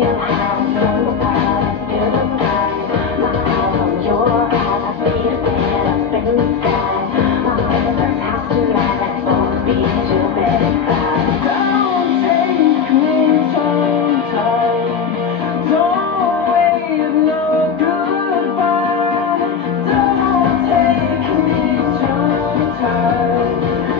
Deus.